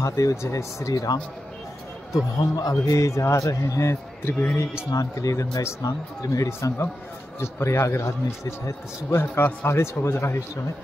महादेव जय श्री राम। तो हम अभी जा रहे हैं त्रिवेणी स्नान के लिए, गंगा स्नान, त्रिवेणी संगम, जो प्रयागराज में स्थित है। तो सुबह का साढ़े छः बज रहा है इस समय।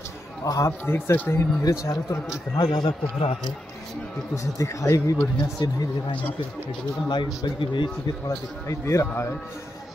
और आप देख सकते हैं, मेरे चारों तरफ़ इतना ज़्यादा कोहरा है कि कुछ दिखाई भी बढ़िया से नहीं दे रहा है। यहाँ पे हाइड्रोजन लाइट लगी हुई इसलिए थोड़ा दिखाई दे रहा है।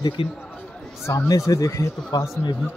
लेकिन सामने से देखें तो पास में भी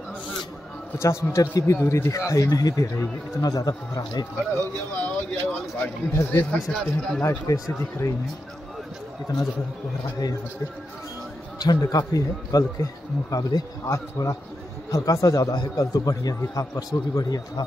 पचास मीटर की भी दूरी दिखाई नहीं दे रही है। इतना ज़्यादा कोहरा है। इधर देख भी सकते हैं कि लाइट कैसे दिख रही है। इतना ज़्यादा कोहरा है यहाँ पे। ठंड काफ़ी है कल के मुकाबले। आज थोड़ा हल्का सा ज़्यादा है। कल तो बढ़िया ही था, परसों भी बढ़िया था।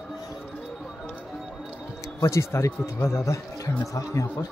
पच्चीस तारीख को थोड़ा ज़्यादा ठंड था यहाँ पर।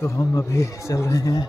तो हम अभी चल रहे हैं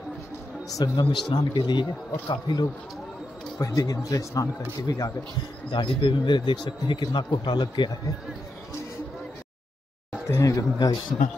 संगम स्नान के लिए और काफ़ी लोग पहले ही हमसे स्नान करके भी आ गए। दाढ़ी पे भी मेरे देख सकते हैं कितना कोहरा लग गया है। देखते हैं गंगा स्नान।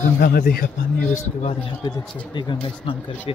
गंगा नदी का पानी है, उसके बाद यहाँ पे देख सकते हैं गंगा स्नान करके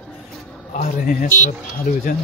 आ रहे हैं श्रद्धालु जन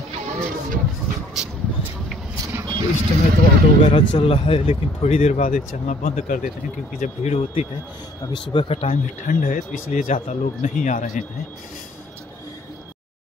इस समय तो ऑटो वगैरह चल रहा है, लेकिन थोड़ी देर बाद ये चलना बंद कर देते हैं, क्योंकि जब भीड़ होती है, अभी सुबह का टाइम है, ठंड है तो इसलिए ज़्यादा लोग नहीं आ रहे हैं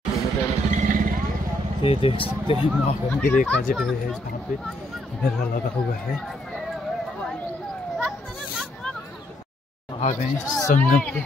तो ये देख सकते हैं माँ गंगे का जगह है जहाँ पे। मेला लगा हुआ है। आ गए संगम पे।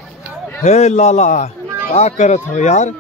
हे लाला, क्या करत हो यार?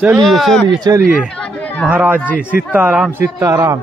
चलिए चलिए चलिए। महाराज जी, सीताराम सीताराम।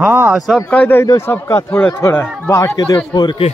हाँ सब कह दे दो सबका थोड़ा थोड़ा बांट के दो फोर के।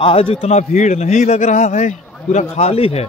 आज उतना भीड़ नहीं लग रहा है, पूरा खाली है।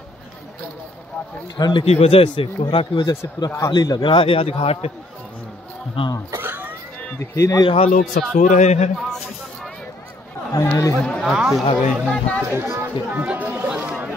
ठंड की वजह से, कोहरा की वजह से पूरा खाली लग रहा है आज घाट। हाँ दिख ही नहीं रहा, लोग सब सो रहे हैं। फाइनली हम घाट पे आ गए हैं। देख सकते हैं।